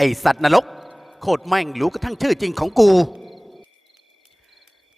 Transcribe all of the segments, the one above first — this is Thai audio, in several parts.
ไอสัตว์นรก โคตรแม่งรู้กระทั่งชื่อจริงของกู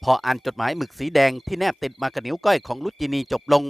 พออ่านจดหมายหมึกสีแดงที่แนบติดมากับนิ้วก้อยของลุจินีจบลง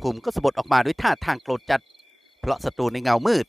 ภูมิก็สะบดออกมาด้วยท่าทางโกรธจัด เพราะศัตรูในเงามืด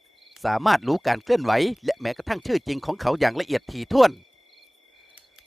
สามารถรู้การเคลื่อนไหว และแม้กระทั่งชื่อจริงของเขาอย่างละเอียดถี่ถ้วน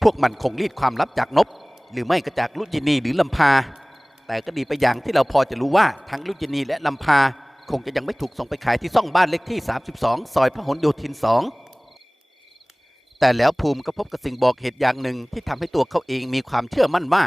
พวกมันคงรีดความลับจากนบ หรือไม่ก็จากลุจินีหรือลำพา แต่ก็ดีไปอย่างที่เราพอจะรู้ว่าทั้งลุจินีและลำพา คงจะยังไม่ถูกส่งไปขายที่ซ่องบ้านเล็กที่ 32 ซอยพหลโยธิน 2 แต่แล้วภูมิก็พบกับสิ่งบอกเหตุอย่างหนึ่งที่ทำให้ตัวเขาเองมีความเชื่อมั่นว่า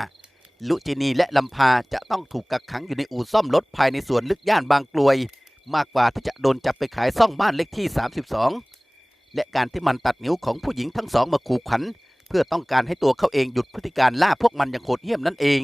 ลุจินีและลำพาจะต้องถูกกักขังอยู่ในอู่ซ่อมรถภายในสวนลึกย่านบางกลวย มากกว่าที่จะโดนจับไปขายซ่องบ้านเล็กที่ 32 และการที่มันตัดนิ้วของผู้หญิงทั้งสองมาขู่ขวัญเพื่อต้องการให้ตัวเขาเองหยุดพฤติการล่าพวกมันอย่างโหดเหี้ยมนั่นเอง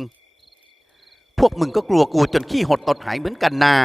พวกมึงก็กลัวกูจนขี้หดตดหายเหมือนกันนา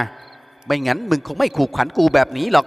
ไม่งั้นมึงคงไม่ขู่ขวัญกูแบบนี้หรอก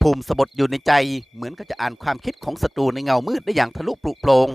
ภูมิสะบดอยู่ในใจเหมือนก็จะอ่านความคิดของศัตรูในเงามืดได้อย่างทะลุปลุโปรง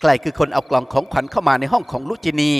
ใครคือคนเอากล่องของขวัญเข้ามาในห้องของลุจินี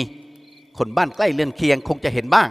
คนบ้านใกล้เรือนเคียงคงจะเห็นบ้าง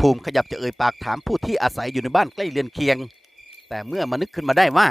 ภูมิขยับจะเอ่ยปากถามผู้ที่อาศัยอยู่ในบ้านใกล้เรือนเคียง แต่เมื่อมานึกขึ้นมาได้ว่า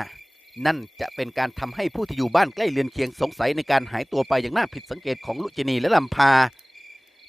นั่นจะเป็นการทำให้ผู้ที่อยู่บ้านใกล้เรือนเคียงสงสัยในการหายตัวไปอย่างน่าผิดสังเกตของลุจินีและลำพา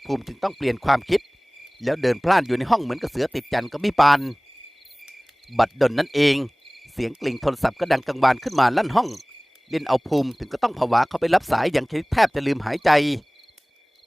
ภูมิจึงต้องเปลี่ยนความคิด แล้วเดินพล่านอยู่ในห้องเหมือนกับเสือติดจันทร์ก็ไม่ปาน บัดดลนั่นเอง เสียงกลิ่งโทรศัพท์ก็ดังกังวานขึ้นมาลั่นห้องเล่นเอาภูมิถึงก็ต้องผวาเข้าไปรับสายอย่างแทบจะลืมหายใจ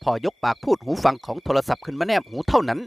พอยกปากพูดหูฟังของโทรศัพท์ขึ้นมาแนบหูเท่านั้น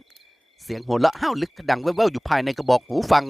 เสียงหัวเราะห้าวลึกกระดังแว่วๆอยู่ภายในกระบอกหูฟัง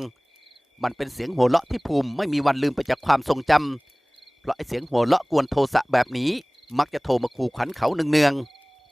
มันเป็นเสียงหัวเราะที่ภูมิไม่มีวันลืมไปจากความทรงจำเพราะไอเสียงหัวเราะกวนโทสะแบบนี้ มักจะโทรมาขู่ขวัญเขาเนือง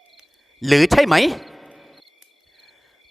ๆหรือใช่ไหม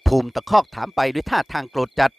ภูมิตะคอกถามไปด้วยท่าทางโกรธจัด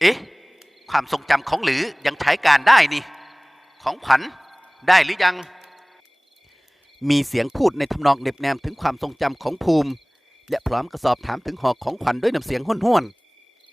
เอ๊ะ ความทรงจำของหรือยังใช้การได้นี่ ของขวัญได้หรือยัง มีเสียงพูดในทำนองเหน็บแนมถึงความทรงจำของภูมิ และพร้อมกระสอบถามถึงหอกของขวัญด้วยน้ำเสียงห้วน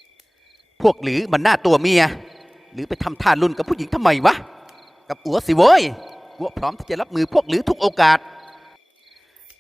ๆพวกหรือมันหน้าตัวเมีย หรือไปทำท่ารุ่นกับผู้หญิงทำไมวะ กับอัวสิโว้ยอัวพร้อมที่จะรับมือพวกหรือทุกโอกาส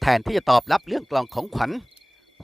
แทนที่จะตอบรับเรื่องกล่องของขวัญ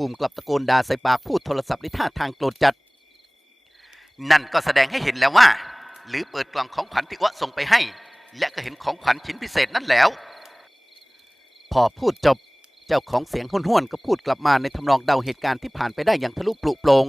ภูมิกลับตะโกนด่าใส่ปากพูดโทรศัพท์ด้วยท่าทางโกรธจัด นั่นก็แสดงให้เห็นแล้วว่า หรือเปิดกล่องของขวัญที่อวส่งไปให้ และก็เห็นของขวัญชิ้นพิเศษนั่นแล้ว พอพูดจบเจ้าของเสียงห้วนๆก็พูดกลับมาในทำนองเดาเหตุการณ์ที่ผ่านไปได้อย่างทะลุปลุโปรง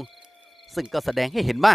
ซึ่งก็แสดงให้เห็นว่า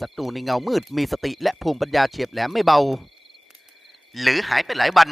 ศัตรูในเงามืดมีสติและภูมิปัญญาเฉียบแหลมไม่เบา หรือหายไปหลายวัน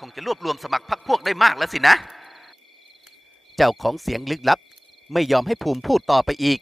คงจะรวบรวมสมัครพรรคพวกได้มากแล้วสินะ เจ้าของเสียงลึกลับ ไม่ยอมให้ภูมิพูดต่อไปอีก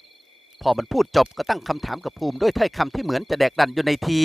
พอมันพูดจบก็ตั้งคำถามกับภูมิด้วยถ้อยคำที่เหมือนจะแดกดันอยู่ในที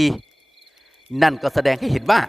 นั่นก็แสดงให้เห็นว่า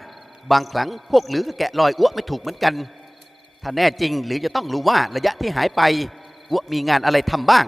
บางครั้งพวกหรือก็แกะรอยอ้วไม่ถูกเหมือนกัน ถ้าแน่จริงหรือจะต้องรู้ว่าระยะที่หายไปอ้วมีงานอะไรทำบ้าง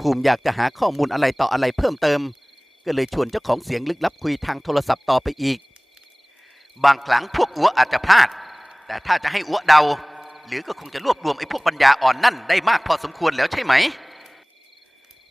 ภูมิอยากจะหาข้อมูลอะไรต่ออะไรเพิ่มเติม ก็เลยชวนเจ้าของเสียงลึกลับคุยทางโทรศัพท์ต่อไปอีก บางครั้งพวกอ้วอาจจะพลาด แต่ถ้าจะให้อ้วเดา หรือก็คงจะรวบรวมไอ้พวกปัญญาอ่อนนั่นได้มากพอสมควรแล้วใช่ไหม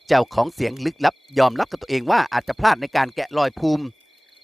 เจ้าของเสียงลึกลับยอมรับกับตัวเองว่าอาจจะพลาดในการแกะรอยภูมิ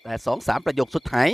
แต่สองสามประโยคสุดท้าย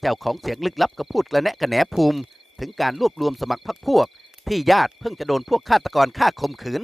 เจ้าของเสียงลึกลับก็พูดกระแนะกระแหนภูมิ ถึงการรวบรวมสมัครพรรคพวก ที่ญาติเพิ่งจะโดนพวกฆาตกรฆ่าข่มขืน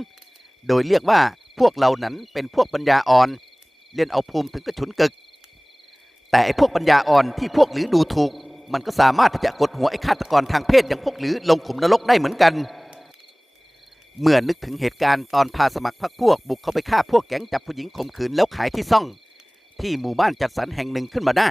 โดยเรียกว่าพวกเรานั้นเป็นพวกปัญญาอ่อน เล่นเอาภูมิถึงกระฉุนกึก แต่ไอ้พวกปัญญาอ่อนที่พวกหรือดูถูก มันก็สามารถที่จะกดหัวไอ้ฆาตกรทางเพศอย่างพวกหรือลงขุมนรกได้เหมือนกัน เมื่อนึกถึงเหตุการณ์ตอนพาสมัครพรรคพวกบุกเข้าไปฆ่าพวกแก๊งจับผู้หญิงข่มขืนแล้วขายที่ซ่อง ที่หมู่บ้านจัดสรรแห่งหนึ่งขึ้นมาได้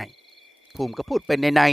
ภูมิก็พูดเป็นในใน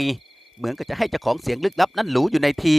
เหมือนกับจะให้เจ้าของเสียงลึกลับนั้นหรูอยู่ในที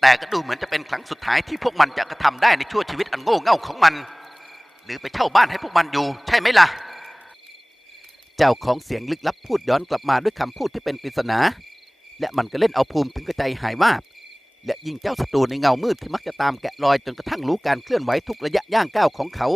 แต่ก็ดูเหมือนจะเป็นครั้งสุดท้ายที่พวกมันจะกระทำได้ในชั่วชีวิตอันโง่เง่าของมัน หรือไปเช่าบ้านให้พวกมันอยู่ ใช่ไหมล่ะ เจ้าของเสียงลึกลับพูดย้อนกลับมาด้วยคำพูดที่เป็นปริศนา และมันก็เล่นเอาภูมิถึงกระใจหายว่าบและยิ่งเจ้าศัตรูในเงามืดที่มักจะตามแกะรอยจนกระทั่งรู้การเคลื่อนไหวทุกระยะย่างก้าวของเขา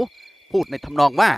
พูดในทำนองว่า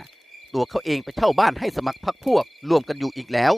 ตัวเขาเองไปเช่าบ้านให้สมัครพรรคพวก รวมกันอยู่อีกแล้ว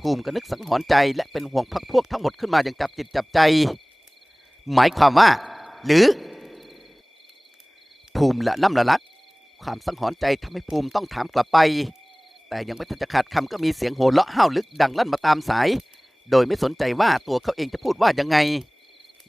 ภูมิก็นึกสังหรณ์ใจและเป็นห่วงพรรคพวกทั้งหมดขึ้นมาอย่างจับจิตจับใจ หมายความว่า หรือ ภูมิละล่ำละลัก ความสังหรณ์ใจทำให้ภูมิต้องถามกลับไป แต่ยังไม่ทันจะขาดคำก็มีเสียงโห่เราะห้าวลึกดังลั่นมาตามสาย โดยไม่สนใจว่าตัวเขาเองจะพูดว่ายังไง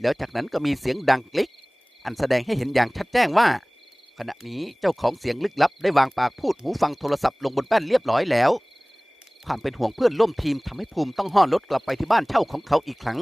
แล้วจากนั้นก็มีเสียงดังกลิก อันแสดงให้เห็นอย่างชัดแจ้งว่า ขณะนี้เจ้าของเสียงลึกลับได้วางปากพูดหูฟังโทรศัพท์ลงบนแป้นเรียบร้อยแล้ว ความเป็นห่วงเพื่อนร่วมทีมทำให้ภูมิต้องห่อนรถกลับไปที่บ้านเช่าของเขาอีกครั้ง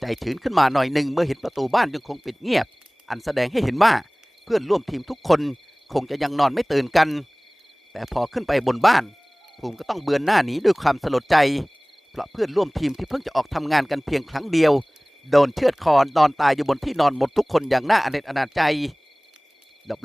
ใจชื้นขึ้นมาหน่อยหนึ่งเมื่อเห็นประตูบ้านยังคงปิดเงียบ อันแสดงให้เห็นว่าเพื่อนร่วมทีมทุกคนคงจะยังนอนไม่ตื่นกัน แต่พอขึ้นไปบนบ้าน ภูมิก็ต้องเบือนหน้าหนีด้วยความสลดใจ เพราะเพื่อนร่วมทีมที่เพิ่งจะออกทำงานกันเพียงครั้งเดียว โดนเชือดคอนอนตายอยู่บนที่นอนหมดทุกคนอย่างน่าอเนจอนาจใจ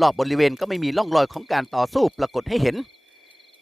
รอบๆบริเวณก็ไม่มีร่องรอยของการต่อสู้ปรากฏให้เห็น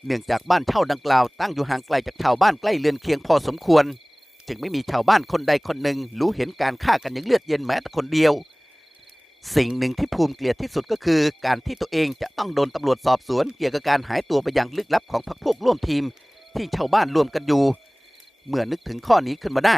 เนื่องจากบ้านเช่าดังกล่าวตั้งอยู่ห่างไกลจากชาวบ้านใกล้เรือนเคียงพอสมควร จึงไม่มีชาวบ้านคนใดคนหนึ่งรู้เห็นการฆ่ากันอย่างเลือดเย็นแม้แต่คนเดียว สิ่งหนึ่งที่ภูมิเกลียดที่สุดก็คือ การที่ตัวเองจะต้องโดนตำรวจสอบสวน เกี่ยวกับการหายตัวไปอย่างลึกลับของพรรคพวกร่วมทีม ที่ชาวบ้านรวมกันอยู่ เมื่อนึกถึงข้อนี้ขึ้นมาได้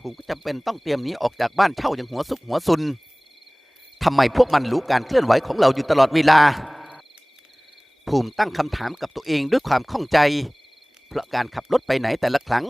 ภูมิก็จำเป็นต้องเตรียมหนีออกจากบ้านเช่าอย่างหัวซุกหัวซุนทำไมพวกมันรู้การเคลื่อนไหวของเราอยู่ตลอดเวลา ภูมิตั้งคำถามกับตัวเองด้วยความข้องใจ เพราะการขับรถไปไหนแต่ละครั้ง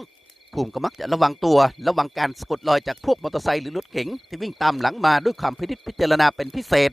ภูมิก็มักจะระวังตัว ระวังการสะกดรอยจากพวกมอเตอร์ไซค์หรือรถเก๋งที่วิ่งตามหลังมาด้วยความพินิจพิจารณาเป็นพิเศษ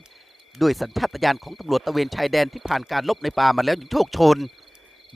ด้วยสัญชาตญาณของตำรวจตะเวนชายแดนที่ผ่านการลบในป่ามาแล้วอย่างโชคชน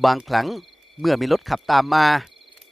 บางครั้งเมื่อมีรถขับตามมา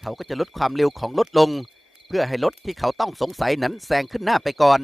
เขาก็จะลดความเร็วของรถลง เพื่อให้รถที่เขาต้องสงสัยนั้นแซงขึ้นหน้าไปก่อน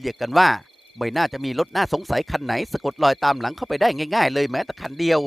เรียกกันว่าไม่น่าจะมีรถน่าสงสัยคันไหนสะกดรอยตามหลังเข้าไปได้ง่าย ๆ เลยแม้แต่คันเดียว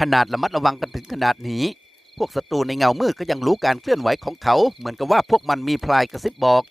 ขนาดระมัดระวังกันถึงขนาดนี้ พวกศัตรูในเงามืดก็ยังรู้การเคลื่อนไหวของเขา เหมือนกับว่าพวกมันมีพลายกระซิบบอก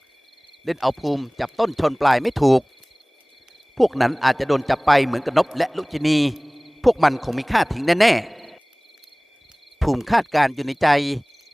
เล่นเอาภูมิจับต้นชนปลายไม่ถูก พวกนั้นอาจจะโดนจับไปเหมือนกับนบและลุจินี พวกมันคงมีค่าทิ้งแน่ๆ ภูมิคาดการ์อยู่ในใจ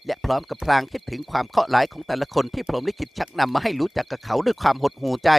และพร้อมกับพลางคิดถึงความเคราะห์ร้ายของแต่ละคนที่พรหมลิขิตชักนำมาให้รู้จักกับเขาด้วยความหดหู่ใจ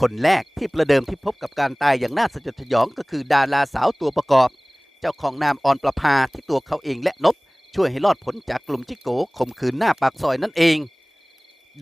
คนแรกที่ประเดิมที่พบกับการตายอย่างน่าสยดสยองก็คือดาราสาวตัวประกอบ เจ้าของนามออนประภาที่ตัวเขาเองและนบ ช่วยให้รอดพ้นจากกลุ่มจิโกข่มขืนหน้าปากซอยนั่นเอง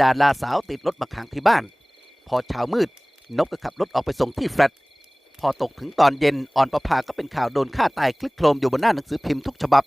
ดาราสาวติดรถมาขังที่บ้าน พอเช้ามืด นบก็ขับรถออกไปส่งที่แฟลตพอตกถึงตอนเย็นอ่อนประภาก็เป็นข่าวโดนฆ่าตายคลิกโครมอยู่บนหน้าหนังสือพิมพ์ทุกฉบับ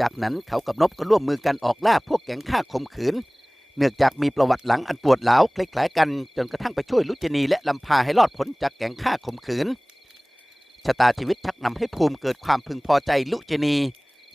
จากนั้นเขากับนบก็ร่วมมือกันออกล่าพวกแก๊งฆ่าข่มขืน เนื่องจากมีประวัติหลังอันปวดร้าวคล้ายๆกันจนกระทั่งไปช่วยลุจนีและลำพาให้รอดพ้นจากแก๊งฆ่าข่มขืนชะตาชีวิตชักนำให้ภูมิเกิดความพึงพอใจลุจนี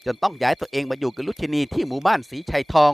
จนต้องย้ายตัวเองมาอยู่กับลุชินีที่หมู่บ้านสีชัยทอง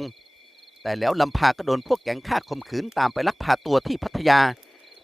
แต่แล้วลำพาก็โดนพวกแก๊งฆ่าข่มขืนตามไปลักพาตัวที่พัทยา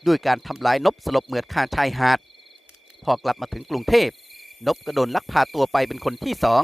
ด้วยการทำลายนบสลบเหมือดคาชายหาด พอกลับมาถึงกรุงเทพนบก็โดนลักพาตัวไปเป็นคนที่สอง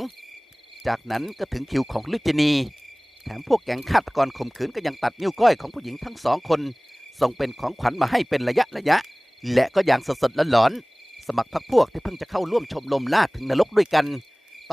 จากนั้นก็ถึงคิวของลุจินี แถมพวกแก๊งฆาตกรข่มขืนก็ยังตัดนิ้วก้อยของผู้หญิงทั้งสองคน ส่งเป็นของขวัญมาให้เป็นระยะระยะ และก็อย่างสดๆหลอนๆสมัครพรรคพวกที่เพิ่งจะเข้าร่วมชมรมล่าถึงนรกด้วยกัน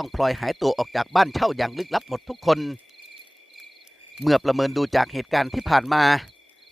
ต้องพลอยหายตัวออกจากบ้านเช่าอย่างลึกลับหมดทุกคน เมื่อประเมินดูจากเหตุการณ์ที่ผ่านมา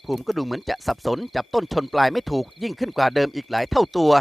ภูมิก็ดูเหมือนจะสับสนจับต้นชนปลายไม่ถูกยิ่งขึ้นกว่าเดิมอีกหลายเท่าตัว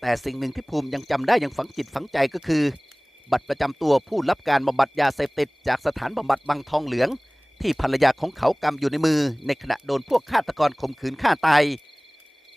แต่สิ่งหนึ่งที่ภูมิยังจำได้อย่างฝังจิตฝังใจก็คือ บัตรประจำตัวผู้รับการบำบัดยาเสพติดจากสถานบำบัดบางทองเหลือง ที่ภรรยาของเขากำอยู่ในมือ ในขณะโดนพวกฆาตกรข่มขืนฆ่าตาย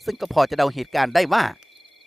ซึ่งก็พอจะเดาเหตุการณ์ได้ว่า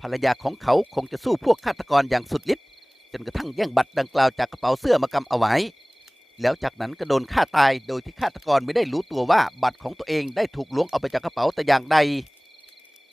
ภรรยาของเขาคงจะสู้พวกฆาตกรอย่างสุดฤทธิ์ จนกระทั่งแย่งบัตรดังกล่าวจากกระเป๋าเสื้อมากำเอาไว้ แล้วจากนั้นก็โดนฆ่าตายโดยที่ฆาตกรไม่ได้รู้ตัวว่าบัตรของตัวเองได้ถูกล้วงเอาไปจากกระเป๋าแต่อย่างใด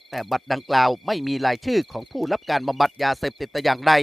แต่บัตรดังกล่าวไม่มีรายชื่อของผู้รับการบำบัดยาเสพติดแต่อย่างใด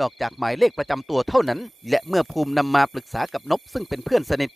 นอกจากหมายเลขประจำตัวเท่านั้น และเมื่อภูมินำมาปรึกษากับนบซึ่งเป็นเพื่อนสนิท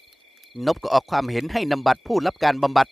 นบก็ออกความเห็นให้นำบัตรผู้รับการบำบัด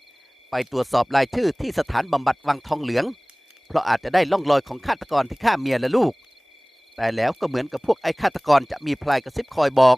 ไปตรวจสอบรายชื่อที่สถานบำบัดวังทองเหลือง เพราะอาจจะได้ล่องรอยของฆาตกรที่ฆ่าเมียและลูก แต่แล้วก็เหมือนกับพวกไอ้ฆาตกรจะมีพลายกระซิบคอยบอก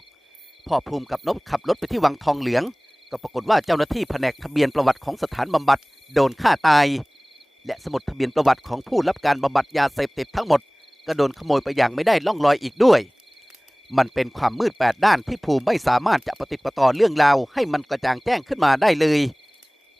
พอภูมิกับนบขับรถไปที่วังทองเหลือง ก็ปรากฏว่าเจ้าหน้าที่แผนกทะเบียนประวัติของสถานบำบัดโดนฆ่าตาย และสมุดทะเบียนประวัติของผู้รับการบำบัดยาเสพติดทั้งหมด ก็โดนขโมยไปอย่างไม่ได้ล่องรอยอีกด้วย มันเป็นความมืดแปดด้านที่ภูมิไม่สามารถจะปฏิประต่อเรื่องราวให้มันกระจ่างแจ้งขึ้นมาได้เลย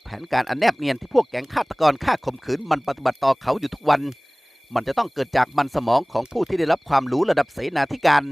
แผนการอันแนบเนียนที่พวกแก๊งฆาตกรฆ่าข่มขืนมันปฏิบัติต่อเขาอยู่ทุกวัน มันจะต้องเกิดจากมันสมองของผู้ที่ได้รับความรู้ระดับเสนาธิการ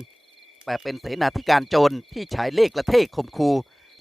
แต่เป็นเสนาธิการโจรที่ฉายเลขละเท่ข่มคู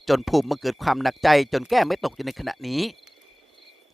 จนภูมิมันเกิดความหนักใจจนแก้ไม่ตกอยู่ในขณะนี้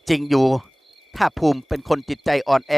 จริงอยู่ถ้าภูมิเป็นคนจิตใจอ่อนแอ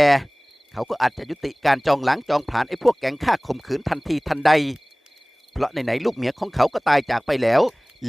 เขาก็อาจจะยุติการจองหลังจองผลานไอ้พวกแก๊งฆ่าข่มขืนทันทีทันใด เพราะไหนๆลูกเมียของเขาก็ตายจากไปแล้ว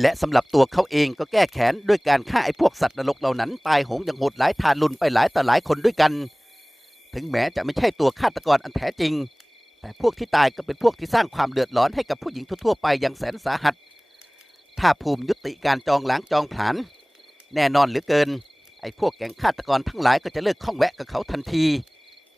และสำหรับตัวเขาเองก็แก้แค้นด้วยการฆ่าไอ้พวกสัตว์นรกเหล่านั้น ตายโหงอย่างโหดหลายทารุณไปหลายต่อหลายคนด้วยกัน ถึงแม้จะไม่ใช่ตัวฆาตกรอันแท้จริง แต่พวกที่ตายก็เป็นพวกที่สร้างความเดือดร้อนให้กับผู้หญิงทั่วๆไปอย่างแสนสาหัส ถ้าภูมิยุติการจองหล้างจองผลาญแน่นอนเหลือเกิน ไอ้พวกแก๊งฆาตกรทั้งหลายก็จะเลิกข้องแวะกับเขาทันที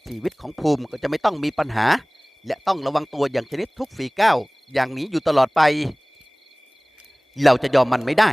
ชีวิตของภูมิก็จะไม่ต้องมีปัญหา และต้องระวังตัวอย่างชนิดทุกฝีก้าวอย่างนี้อยู่ตลอดไป เราจะยอมมันไม่ได้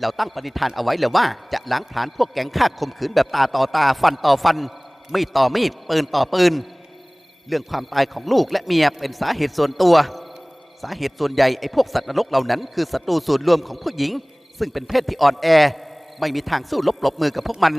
เราตั้งปณิธานเอาไว้แล้วว่าจะล้างผลาญพวกแก๊งฆ่าข่มขืนแบบตาต่อตาฟันต่อฟัน มีดต่อมีดปืนต่อปืน เรื่องความตายของลูกและเมียเป็นสาเหตุส่วนตัว สาเหตุส่วนใหญ่ไอ้พวกสัตว์นรกเหล่านั้น คือศัตรูส่วนรวมของผู้หญิง ซึ่งเป็นเพศที่อ่อนแอ ไม่มีทางสู้รบปรบมือกับพวกมัน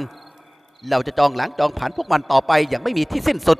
เราจะจองหลังจองผ่านพวกมันต่อไปอย่างไม่มีที่สิ้นสุด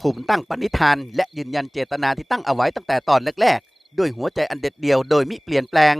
ภูมิตั้งปณิธาน และยืนยันเจตนาที่ตั้งเอาไว้ตั้งแต่ตอนแรกๆ ด้วยหัวใจอันเด็ดเดียวโดยมิเปลี่ยนแปลง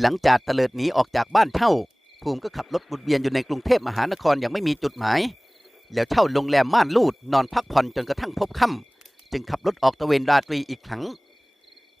หลังจากเตลิดหนีออกจากบ้านเช่า ภูมิก็ขับรถบุดเวียนอยู่ในกรุงเทพมหานครอย่างไม่มีจุดหมาย แล้วเช่าโรงแรมม่านรูดนอนพักผ่อนจนกระทั่งพบค่ำจึงขับรถออกตะเวนราตรีอีกครั้ง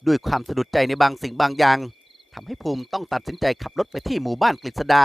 ด้วยความสะดุดใจในบางสิ่งบางอย่างทำให้ภูมิต้องตัดสินใจขับรถไปที่หมู่บ้านกฤษดา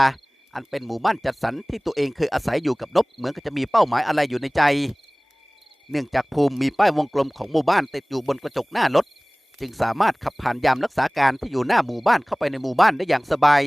อันเป็นหมู่บ้านจัดสรรที่ตัวเองเคยอาศัยอยู่กับนบเหมือนกับจะมีเป้าหมายอะไรอยู่ในใจ เนื่องจากภูมิมีป้ายวงกลมของหมู่บ้านติดอยู่บนกระจกหน้ารถจึงสามารถขับผ่านยามรักษาการที่อยู่หน้าหมู่บ้านเข้าไปในหมู่บ้านได้อย่างสบาย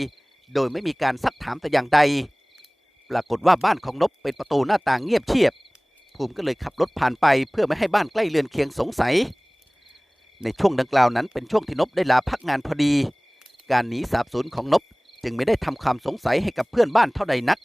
โดยไม่มีการซักถามแต่อย่างใด ปรากฏว่าบ้านของนบเป็นประตูหน้าต่างเงียบเชียบ ภูมิก็เลยขับรถผ่านไปเพื่อไม่ให้บ้านใกล้เรือนเคียงสงสัย ในช่วงดังกล่าวนั้นเป็นช่วงที่นบได้ลาพักงานพอดี การหนีสาบสูญของนบจึงไม่ได้ทำความสงสัยให้กับเพื่อนบ้านเท่าใดนัก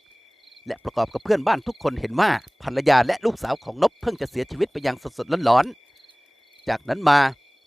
และประกอบกับเพื่อนบ้านทุกคนเห็นว่าภรรยาและลูกสาวของนบเพิ่งจะเสียชีวิตไปอย่างสดๆร้อนๆจากนั้นมา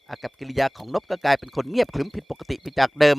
อากับกิริยาของนบก็กลายเป็นคนเงียบขรึมผิดปกติไปจากเดิม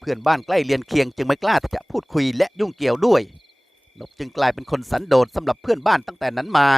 เพื่อนบ้านใกล้เรียนเคียงจึงไม่กล้าที่จะพูดคุยและยุ่งเกี่ยวด้วย นบจึงกลายเป็นคนสันโดษสำหรับเพื่อนบ้านตั้งแต่นั้นมา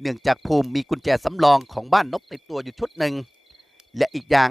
เนื่องจากภูมิมีกุญแจสำรองของบ้านนบติดตัวอยู่ชุดหนึ่ง และอีกอย่าง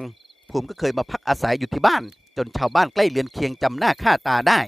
ภูมิก็เคยมาพักอาศัยอยู่ที่บ้าน จนชาวบ้านใกล้เรือนเคียงจำหน้าค่าตาได้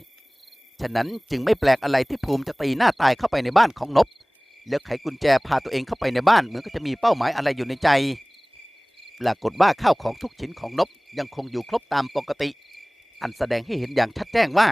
ฉะนั้นจึงไม่แปลกอะไรที่ภูมิจะตีหน้าตายเข้าไปในบ้านของนบ แล้วไขกุญแจพาตัวเองเข้าไปในบ้านเหมือนก็จะมีเป้าหมายอะไรอยู่ในใจ ปรากฏว่าข้าวของทุกชิ้นของนบยังคงอยู่ครบตามปกติ อันแสดงให้เห็นอย่างชัดแจ้งว่า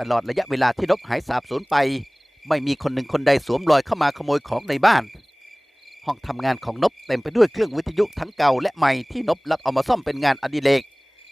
ตลอดระยะเวลาที่นบหายสาบสูญไป ไม่มีคนหนึ่งคนใดสวมรอยเข้ามาขโมยของในบ้าน ห้องทำงานของนบเต็มไปด้วยเครื่องวิทยุทั้งเก่าและใหม่ที่นบรับเอามาซ่อมเป็นงานอดิเรก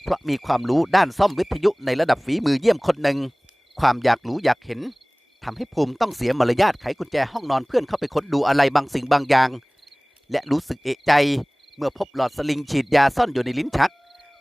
เพราะมีความรู้ด้านซ่อมวิทยุในระดับฝีมือเยี่ยมคนหนึ่ง ความอยากรู้อยากเห็นทำให้ภูมิต้องเสียมารยาทไขกุญแจห้องนอนเพื่อนเข้าไปค้นดูอะไรบางสิ่งบางอย่าง และรู้สึกเอะใจ เมื่อพบหลอดสลิงฉีดยาซ่อนอยู่ในลิ้นชัก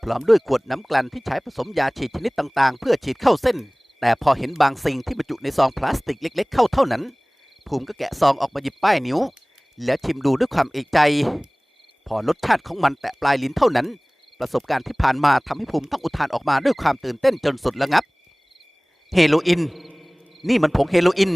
พร้อมด้วยขวดน้ำกลั่นที่ใช้ผสมยาฉีดชนิดต่างๆ เพื่อฉีดเข้าเส้น แต่พอเห็นบางสิ่งที่บรรจุในซองพลาสติกเล็ก ๆ เข้าเท่านั้น ภูมิก็แกะซองออกมาหยิบป้ายนิ้ว แล้วชิมดูด้วยความเอกใจ พอรสชาติของมันแตะปลายลิ้นเท่านั้น ประสบการณ์ที่ผ่านมาทำให้ภูมิต้องอุทานออกมาด้วยความตื่นเต้นจนสุดระงับ เฮโรอีนนี่มันผงเฮโรอีน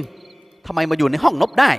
ทำไมมาอยู่ในห้องนบได้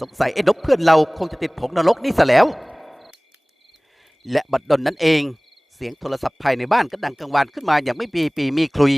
สงสัยไอ้นบเพื่อนเราคงจะติดผงนรกนี่ซะแล้ว และบัดดลนั้นเอง เสียงโทรศัพท์ภายในบ้านก็ดังกังวานขึ้นมาอย่างไม่ปีปีมีคลุย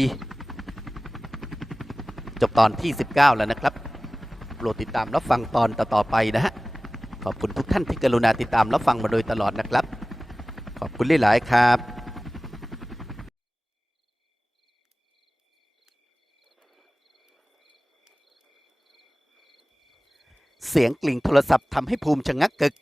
จบตอนที่ 19 แล้วนะครับโปรดติดตามรับฟังตอนต่อๆไปนะฮะ ขอบคุณทุกท่านที่กรุณาติดตามรับฟังมาโดยตลอดนะครับ ขอบคุณหลายๆครับเสียงกลิ่งโทรศัพท์ทำให้ภูมิชะงักกึก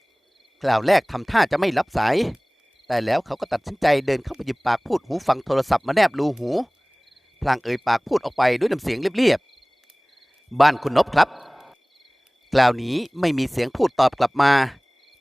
คราวแรกทำท่าจะไม่รับสาย แต่แล้วเขาก็ตัดสินใจเดินเข้าไปหยิบปากพูดหูฟังโทรศัพท์มาแนบรูหู พลางเอ่ยปากพูดออกไปด้วยน้ำเสียงเรียบๆ บ้านคุณนบครับ กล่าวนี้ไม่มีเสียงพูดตอบกลับมา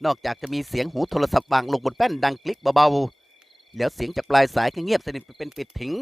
นอกจากจะมีเสียงหูโทรศัพท์วางลงบนแป้นดังคลิกเบาๆ แล้วเสียงจากปลายสายก็เงียบสนิทไปเป็นปิดทิ้ง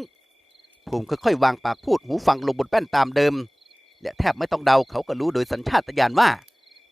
ภูมิค่อยๆวางปากพูดหูฟังลงบนแป้นตามเดิม และแทบไม่ต้องเดาเขาก็รู้โดยสัญชาตญาณว่า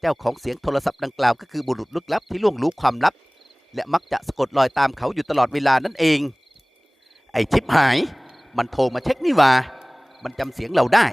เจ้าของเสียงโทรศัพท์ดังกล่าวก็คือบุรุษลึกลับที่ล่วงรู้ความลับ และมักจะสะกดรอยตามเขาอยู่ตลอดเวลานั่นเอง ไอชิปหาย มันโทรมาเช็คนี่ว่า มันจำเสียงเราได้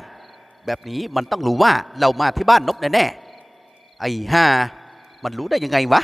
แบบนี้มันต้องรู้ว่าเรามาที่บ้านนบแน่ๆไอ้ห่ามันรู้ได้ยังไงวะ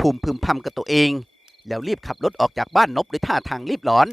ภูมิพึมพำกับตัวเอง แล้วรีบขับรถออกจากบ้านนบด้วยท่าทางรีบร้อน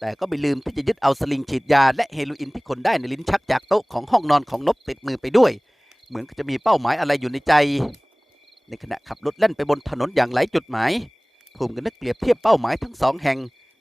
แต่ก็ไม่ลืมที่จะยึดเอาสลิงฉีดยา และเฮโรอีนที่คนได้ในลิ้นชักจากโต๊ะของห้องนอนของนบติดมือไปด้วย เหมือนจะมีเป้าหมายอะไรอยู่ในใจ ในขณะขับรถเล่นไปบนถนนอย่างไร้จุดหมาย ภูมิก็นึกเปรียบเทียบเป้าหมายทั้งสองแห่ง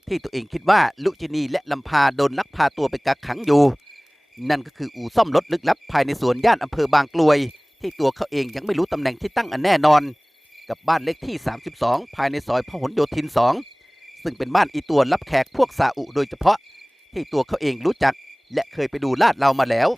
ที่ตัวเองคิดว่าลุจินีและลำพาโดนลักพาตัวไปกักขังอยู่ นั่นก็คืออู่ซ่อมรถลึกลับภายในสวนย่านอำเภอบางกลวย ที่ตัวเขาเองยังไม่รู้ตำแหน่งที่ตั้งอันแน่นอน กับบ้านเลขที่ 32 ภายในซอยพหลโยธิน 2 ซึ่งเป็นบ้านอีตัวรับแขกพวกซาอุโดยเฉพาะ ที่ตัวเขาเองรู้จัก และเคยไปดูลาดเรามาแล้ว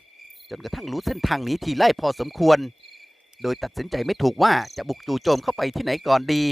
จนกระทั่งรู้เส้นทางนี้ทีไล่พอสมควร โดยตัดสินใจไม่ถูกว่าจะบุกจู่โจมเข้าไปที่ไหนก่อนดี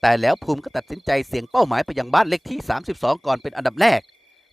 แต่แล้วภูมิก็ตัดสินใจเสี่ยงเป้าหมายไปยังบ้านเลขที่ 32 ก่อนเป็นอันดับแรก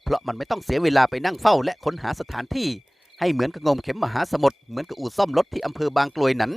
เพราะมันไม่ต้องเสียเวลาไปนั่งเฝ้าและค้นหาสถานที่ ให้เหมือนกับงมเข็มมหาสมุทรเหมือนกับอู่ซ่อมรถที่อำเภอบางกลวยนั้น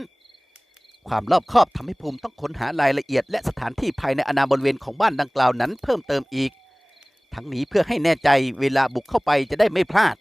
ความรอบคอบทำให้ภูมิต้องค้นหารายละเอียด และสถานที่ภายในอาณาบริเวณของบ้านดังกล่าวนั้น เพิ่มเติมอีก ทั้งนี้เพื่อให้แน่ใจเวลาบุกเข้าไปจะได้ไม่พลาด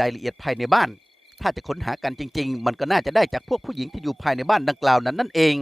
รายละเอียดภายในบ้าน ถ้าจะค้นหากันจริง ๆ มันก็น่าจะได้จากพวกผู้หญิงที่อยู่ภายในบ้านดังกล่าวนั้นนั่นเอง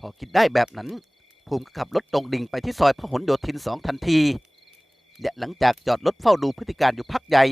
พอคิดได้แบบนั้น ภูมิก็ขับรถตรงดิ่งไปที่ซอยพหลโยธินสองทันทีและหลังจากจอดรถเฝ้าดูพฤติการอยู่พักใหญ่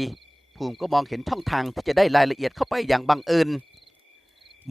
ภูมิก็มองเห็นช่องทางที่จะได้รายละเอียดเข้าไปอย่างบังเอิญ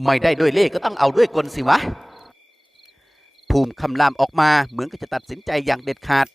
ไม่ได้ด้วยเล่ก็ต้องเอาด้วยกลสิวะ ภูมิคำรามออกมาเหมือนกับจะตัดสินใจอย่างเด็ดขาด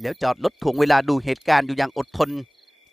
แล้วจอดรถถ่วงเวลาดูเหตุการณ์อยู่อย่างอดทน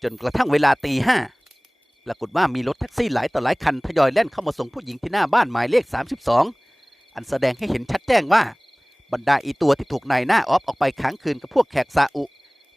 จนกระทั่งเวลาตีห้า ปรากฏว่ามีรถแท็กซี่หลายต่อหลายคันทยอยแล่นเข้ามาส่งผู้หญิงที่หน้าบ้านหมายเลข 32 อันแสดงให้เห็นชัดแจ้งว่า บรรดาอีตัวที่ถูกนายหน้าออฟออกไปค้างคืนกับพวกแขกซาอุ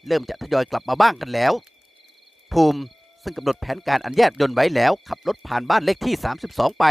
เริ่มจะทยอยกลับมาบ้างกันแล้ว ภูมิซึ่งกำหนดแผนการอันแยบยนต์ไว้แล้ว ขับรถผ่านบ้านเลขที่ 32 ไป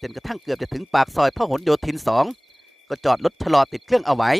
จนกระทั่งเกือบจะถึงปากซอยพหลโยธิน2ก็จอดรถชะลอติดเครื่องเอาไว้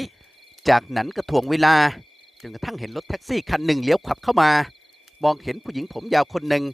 จากนั้นก็ถ่วงเวลาจนกระทั่งเห็นรถแท็กซี่คันหนึ่งเลี้ยวขับเข้ามา มองเห็นผู้หญิงผมยาวคนหนึ่ง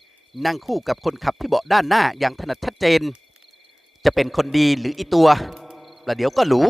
นั่งคู่กับคนขับที่เบาะด้านหน้าอย่างถนัดชัดเจน จะเป็นคนดีหรืออีตัวประเดี๋ยวก็รู้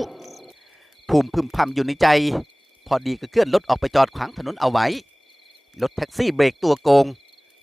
ภูมิพึมพำอยู่ในใจ พอดีก็เคลื่อนรถออกไปจอดขวางถนนเอาไว้รถแท็กซี่เบรกตัวโกง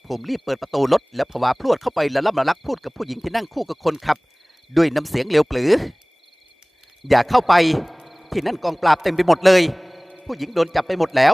ผมรีบเปิดประตูรถแล้วผวาพรวดเข้าไปละล่ำละลักพูดกับผู้หญิงที่นั่งคู่กับคนขับ ด้วยน้ำเสียงเร็วปรือ อย่าเข้าไปที่นั่นกองปราบเต็มไปหมดเลย ผู้หญิงโดนจับไปหมดแล้ว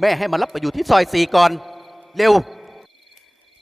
แม่ให้มารับไปอยู่ที่ซอยสี่ก่อน เร็ว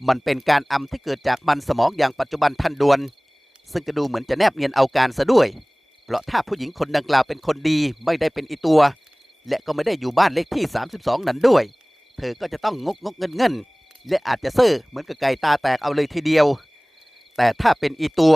มันเป็นการอำที่เกิดจากมันสมองอย่างปัจจุบันทันด่วน ซึ่งก็ดูเหมือนจะแนบเนียนเอาการซะด้วย เพราะถ้าผู้หญิงคนดังกล่าวเป็นคนดีไม่ได้เป็นอีตัว และก็ไม่ได้อยู่บ้านเลขที่ 32 นั้นด้วย เธอก็จะต้องงกงกเงินเงินและอาจจะเซ่อเหมือนกับไก่ตาแตกเอาเลยทีเดียว แต่ถ้าเป็นอีตัว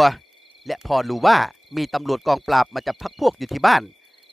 และพอรู้ว่ามีตำรวจกองปราบมาจับพักพวกอยู่ที่บ้าน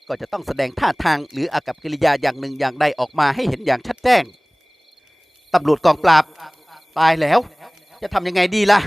ก็จะต้องแสดงท่าทางหรืออากับกิริยาอย่างหนึ่งอย่างใดออกมาให้เห็นอย่างชัดแจ้งตำรวจกองปราบ ตายแล้ว จะทำยังไงดีล่ะ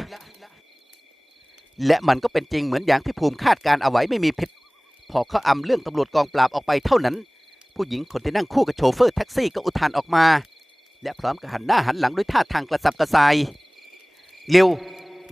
และมันก็เป็นจริงเหมือนอย่างที่ภูมิคาดการเอาไว้ไม่มีผิด พอเขาอำเรื่องตำรวจกองปราบออกไปเท่านั้น ผู้หญิงคนที่นั่งคู่กับโชเฟอร์แท็กซี่ก็อุทานออกมา และพร้อมกับหันหน้าหันหลังด้วยท่าทางกระสับกระส่ายเร็ว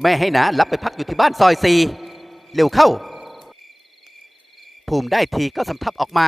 แม่ให้นารับไปพักอยู่ที่บ้านซอยซีเร็วเข้า ภูมิได้ทีก็สำทับออกมา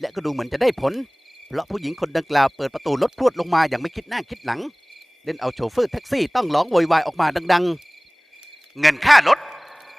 และก็ดูเหมือนจะได้ผล เพราะผู้หญิงคนดังกล่าวเปิดประตูรถพรวดลงมาอย่างไม่คิดหน้าคิดหลัง เล่นเอาโชเฟอร์แท็กซี่ต้องร้องโวยวายออกมาดัง ๆ เงินค่ารถ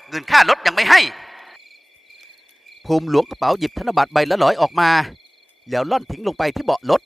เงินค่ารถยังไม่ให้ ภูมิหลวงกระเป๋าหยิบธนบัตรใบละร้อยออกมา แล้วล่อนทิ้งลงไปที่เบาะรถ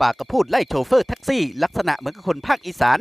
ปากก็พูดไล่โชเฟอร์แท็กซี่ ลักษณะเหมือนกับคนภาคอีสาน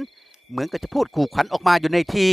เหมือนกับจะพูดขู่ขวัญออกมาอยู่ในที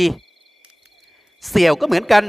เสี่ยวก็เหมือนกัน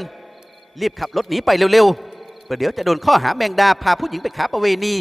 รีบขับรถหนีไปเร็วๆประเดี๋ยวจะโดนข้อหาแมงดาพาผู้หญิงไปขาประเวณี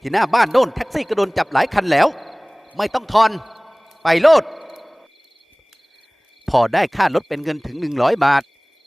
ที่หน้าบ้านโน่นแท็กซี่ก็โดนจับหลายคันแล้ว ไม่ต้องทอน ไปโลด พอได้ค่ารถเป็นเงินถึง 100 บาท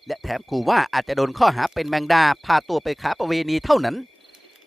และแถมขู่ว่าอาจจะโดนข้อหาเป็นแมงดา พาตัวไปขาประเวณีเท่านั้น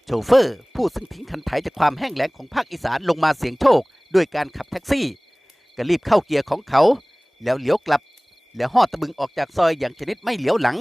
โชเฟอร์ผู้ซึ่งทิ้งคันไถจากความแห้งแล้งของภาคอีสานลงมาเสียงโชค ด้วยการขับแท็กซี่ ก็รีบเข้าเกียร์ของเขา แล้วเลี้ยวกลับ แล้วหอดตะบึงออกจากซอยอย่างชนิดไม่เหลียวหลัง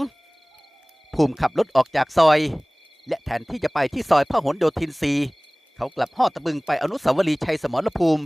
ภูมิขับรถออกจากซอย และแทนที่จะไปที่ซอยพหลโยธินซีเขากลับหอดตะบึงไปอนุสาวรีย์ชัยสมรภูมิ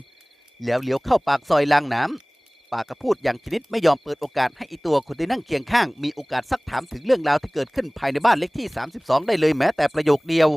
แล้วเลี้ยวเข้าปากซอยลางน้ำปากก็พูดอย่างชนิดไม่ยอมเปิดโอกาสให้อีตัวคนที่นั่งเคียงข้าง มีโอกาสซักถามถึงเรื่องราวที่เกิดขึ้นภายในบ้านเลขที่ 32 ได้เลยแม้แต่ประโยคเดียว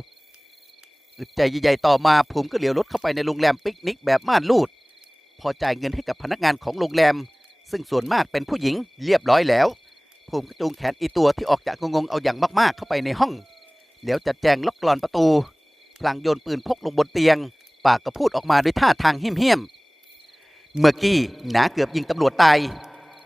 อึดใจใหญ่ๆต่อมาภูมิก็เลี้ยวรถเข้าไปในโรงแรมปิกนิกแบบม่านรูด พอจ่ายเงินให้กับพนักงานของโรงแรม ซึ่งส่วนมากเป็นผู้หญิงเรียบร้อยแล้วภูมิก็จูงแขนอีตัวที่ออกจากงงๆเอาอย่างมากๆเข้าไปในห้องแล้วจัดแจงล็อกกลอนประตูพลางโยนปืนพกลงบนเตียง ปากก็พูดออกมาด้วยท่าทางเหี้ยมๆ เมื่อกี้หนาเกือบยิงตำรวจตาย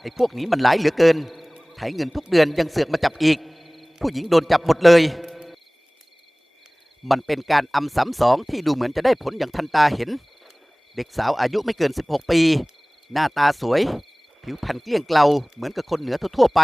ไอ้พวกนี้มันหลายเหลือเกินไถเงินทุกเดือนยังเสือกมาจับอีก ผู้หญิงโดนจับหมดเลย มันเป็นการอำสามสองที่ดูเหมือนจะได้ผลอย่างทันตาเห็น เด็กสาวอายุไม่เกิน 16 ปี หน้าตาสวย ผิวพรรณเกลี้ยงเกลาเหมือนกับคนเหนือทั่วไป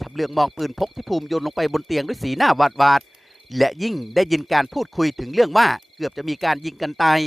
ชำเลืองมองปืนพกที่ภูมิโยนลงไปบนเตียงด้วยสีหน้าหวาดหวาดและยิ่งได้ยินการพูดคุยถึงเรื่องว่าเกือบจะมีการยิงกันตาย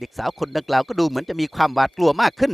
เด็กสาวคนดังกล่าวก็ดูเหมือนจะมีความหวาดกลัวมากขึ้น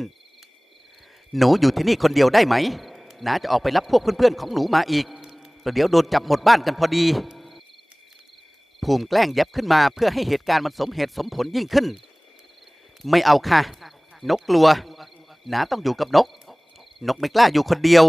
หนูอยู่ที่นี่คนเดียวได้ไหมน้าจะออกไปรับพวกเพื่อนๆของหนูมาอีกประเดี๋ยวโดนจับหมดบ้านกันพอดี ภูมิแกล้งแยบขึ้นมาเพื่อให้เหตุการณ์มันสมเหตุสมผลยิ่งขึ้น ไม่เอาค่ะ นกกลัว หนาต้องอยู่กับนก นกไม่กล้าอยู่คนเดียว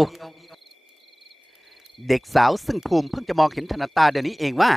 เด็กสาวซึ่งภูมิเพิ่งจะมองเห็นถนัดตาเดี๋ยวนี้เองว่า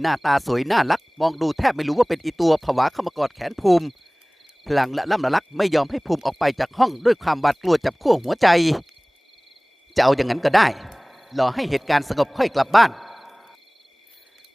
หน้าตาสวยน่ารัก มองดูแทบไม่รู้ว่าเป็นอีตัวผวาเข้ามากอดแขนภูมิ พลังและล่ำละลักไม่ยอมให้ภูมิออกไปจากห้องด้วยความหวาดกลัวจับขั้วหัวใจ จะเอาอย่างนั้นก็ได้ รอให้เหตุการณ์สงบค่อยกลับบ้าน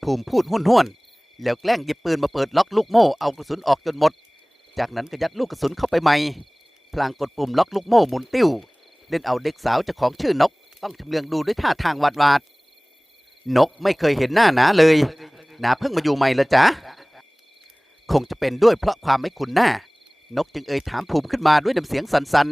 ภูมิพูดหุ่นห้วน แล้วแกล้งหยิบปืนมาเปิดล็อกลูกโม่เอากระสุนออกจนหมด จากนั้นก็ยัดลูกกระสุนเข้าไปใหม่ พลางกดปุ่มล็อกลูกโม่หมุนติ้ว เล่นเอาเด็กสาวเจ้าของชื่อนก ต้องชำเลืองดูด้วยท่าทางหวาดหวาด นกไม่เคยเห็นหน้าหนาเลยหนาเพิ่งมาอยู่ใหม่ละจ๊ะคงจะเป็นด้วยเพราะความไม่คุ้นหน้า นกจึงเอ่ยถามภูมิขึ้นมาด้วยน้ำเสียงสัน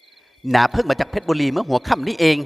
ๆหนาเพิ่งมาจากเพชรบุรีเมื่อหัวค่ำนี้เอง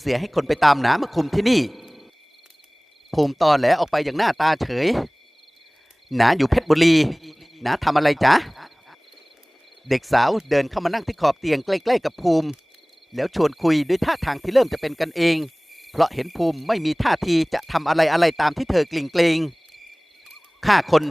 เสียให้คนไปตามหนามาคุมที่นี่ ภูมิตอนแหลออกไปอย่างหน้าตาเฉย หนาอยู่เพชรบุรี หนาทำอะไรจ๊ะ เด็กสาวเดินเข้ามานั่งที่ขอบเตียงใกล้ๆกับภูมิ แล้วชวนคุยด้วยท่าทางที่เริ่มจะเป็นกันเอง เพราะเห็นภูมิไม่มีท่าทีจะทำอะไรอะไรตามที่เธอกลิ่งเกรงฆ่าคน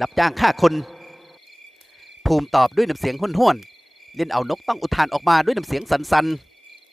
รับจ้างฆ่าคน ภูมิตอบด้วยน้ำเสียงห้วนๆเล่นเอานกต้องอุทานออกมาด้วยน้ำเสียงสัน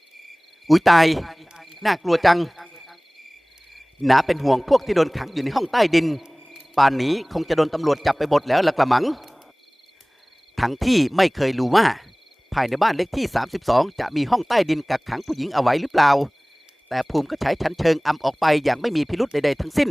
ๆอุ้ยตาย น่ากลัวจัง หนาเป็นห่วงพวกที่โดนขังอยู่ในห้องใต้ดิน ป่านนี้คงจะโดนตำรวจจับไปหมดแล้วละกระมัง ทั้งที่ไม่เคยรู้ว่า ภายในบ้านเลขที่ 32 จะมีห้องใต้ดินกักขังผู้หญิงเอาไว้หรือเปล่า แต่ภูมิก็ใช้ชั้นเชิงอำออกไปอย่างไม่มีพิรุษใดๆทั้งสิ้น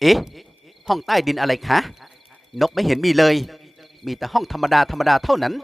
เอ๊ะ ห้องใต้ดินอะไรคะ นกไม่เห็นมีเลย มีแต่ห้องธรรมดาธรรมดาเท่านั้น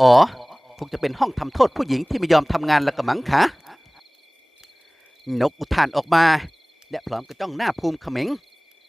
อ๋อ คงจะเป็นห้องทำโทษผู้หญิงที่ไม่ยอมทำงานละกระมังคะนกอุทานออกมา และพร้อมกระจ้องหน้าภูมิเขม็ง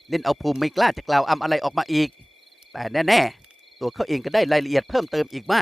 เล่นเอาภูมิไม่กล้าจะกล่าวอำอะไรออกมาอีก แต่แน่ๆ ตัวเขาเองก็ได้รายละเอียดเพิ่มเติมอีกว่า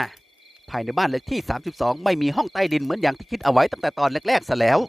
ภายในบ้านเลขที่ 32 ไม่มีห้องใต้ดินเหมือนอย่างที่คิดเอาไว้ตั้งแต่ตอนแรกๆซะแล้ว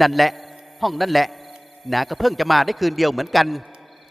นั่นแหละ ห้องนั่นแหละนาก็เพิ่งจะมาได้คืนเดียวเหมือนกัน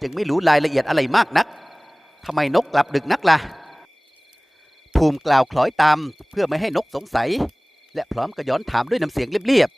จึงไม่รู้รายละเอียดอะไรมากนัก ทำไมนกกลับดึกนักล่ะ ภูมิกล่าวคล้อยตามเพื่อไม่ให้นกสงสัย และพร้อมกระย้อนถามด้วยน้ำเสียงเรียบ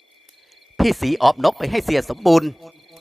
ๆ พี่สีออบนกไปให้เสียสมบูรณ์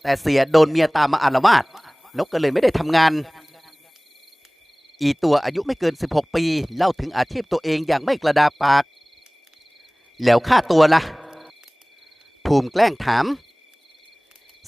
แต่เสียโดนเมียตามมาอารวาสนกก็เลยไม่ได้ทำงาน อีตัวอายุไม่เกิน 16 ปี เล่าถึงอาชีพตัวเองอย่างไม่กระดาปาก แล้วค่าตัวล่ะ ภูมิแกล้งถาม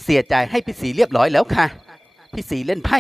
เสียใจให้พี่สีเรียบร้อยแล้วค่ะ พี่สีเล่นไพ่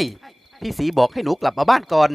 พี่สีบอกให้หนูกลับมาบ้านก่อน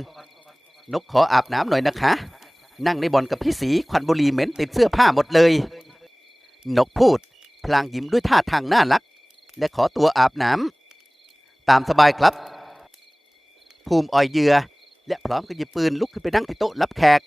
นกขออาบน้ำหน่อยนะคะ นั่งในบ่อนกับพี่สีควันบุหรี่เหม็นติดเสื้อผ้าหมดเลย นกพูด พลางยิ้มด้วยท่าทางน่ารัก และขอตัวอาบน้ำตามสบายครับ ภูมิอ่อยเยือ และพร้อมกับหยิบปืนลุกขึ้นไปนั่งที่โต๊ะรับแขก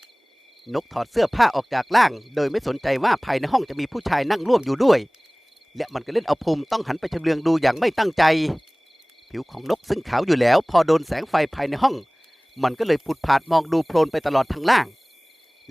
นกถอดเสื้อผ้าออกจากล่าง โดยไม่สนใจว่าภายในห้องจะมีผู้ชายนั่งร่วมอยู่ด้วย และมันก็เล่นเอาภูมิต้องหันไปชำเลืองดูอย่างไม่ตั้งใจ ผิวของนกซึ่งขาวอยู่แล้ว พอโดนแสงไฟภายในห้อง มันก็เลยผุดผาดมองดูโพลนไปตลอดทั้งล่าง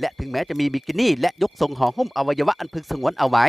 และถึงแม้จะมีบิกินี่ และยกทรงห่อหุ้มอวัยวะอันพึงสงวนเอาไว้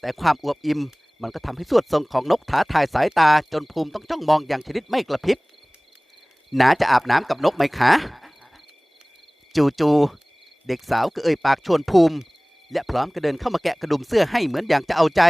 แต่ความอวบอิ่มมันก็ทำให้สวดทรงของนกท้าทายสายตาจนภูมิต้องจ้องมองอย่างชนิดไม่กระพริบหนาจะอาบน้ำกับนกไหมคะจู่ๆเด็กสาวก็เอ่ยปากชวนภูมิ และพร้อมก็เดินเข้ามาแกะกระดุมเสื้อให้เหมือนอย่างจะเอาใจ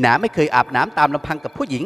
หนาไม่เคยอาบน้ำตามลำพังกับผู้หญิง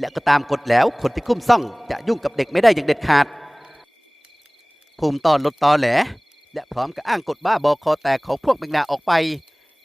และก็ตามกฎแล้วคนที่คุ้มซ่องจะยุ่งกับเด็กไม่ได้อย่างเด็ดขาด ภูมิตอนลดตอแหล และพร้อมกับอ้างกฎบ้าบอคอแตกของพวกแมงดาออกไป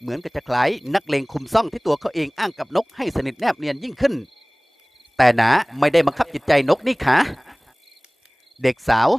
เหมือนกับจะคล้ายนักเลงคุมซ่องที่ตัวเขาเองอ้างกับนกให้สนิทแนบเนียนยิ่งขึ้น แต่หนาไม่ได้บังคับจิตใจนกนี่ขาเด็กสาว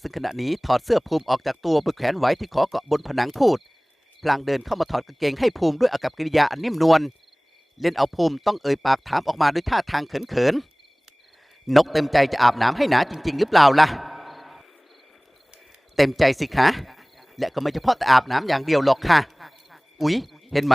ซึ่งขณะนี้ถอดเสื้อภูมิออกจากตัวไปแขวนไว้ที่ขอเกาะบนผนังพูดพลางเดินเข้ามาถอดกางเกงให้ภูมิด้วยอากับกิริยาอันนิ่มนวล เล่นเอาภูมิต้องเอ่ยปากถามออกมาด้วยท่าทางเขินๆนกเต็มใจจะอาบน้ำให้หนาจริง ๆ หรือเปล่าล่ะ เต็มใจสิคะและก็ไม่เฉพาะแต่อาบน้ำอย่างเดียวหรอกค่ะ อุ๊ย เห็นไหม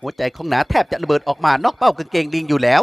หัวใจของหนาแทบจะระเบิดออกมานอกเป้ากางเกงลิงอยู่แล้ว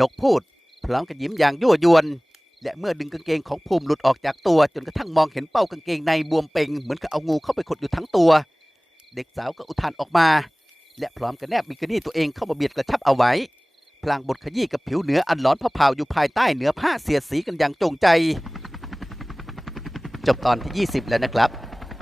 นกพูดพร้อมกับยิ้มอย่างยั่วยวน และเมื่อดึงกางเกงของภูมิหลุดออกจากตัว จนกระทั่งมองเห็นเป้ากางเกงในบวมเป่งเหมือนกับเอางูเข้าไปขดอยู่ทั้งตัว เด็กสาวก็อุทานออกมา และพร้อมกันแนบบิกินี่ตัวเองเข้ามาเบียดกระชับเอาไว้ พลางบทขยี้กับผิวเหนืออันร้อนพะเผาอยู่ภายใต้เหนือผ้าเสียดสีกันอย่างจงใจ จบตอนที่ 20 แล้วนะครับ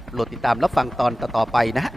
โปรดติดตามรับฟังตอนต่อๆไปนะฮะ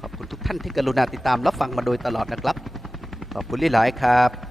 ขอบคุณทุกท่านที่กรุณาติดตามรับฟังมาโดยตลอดนะครับ ขอบคุณหลายๆครับ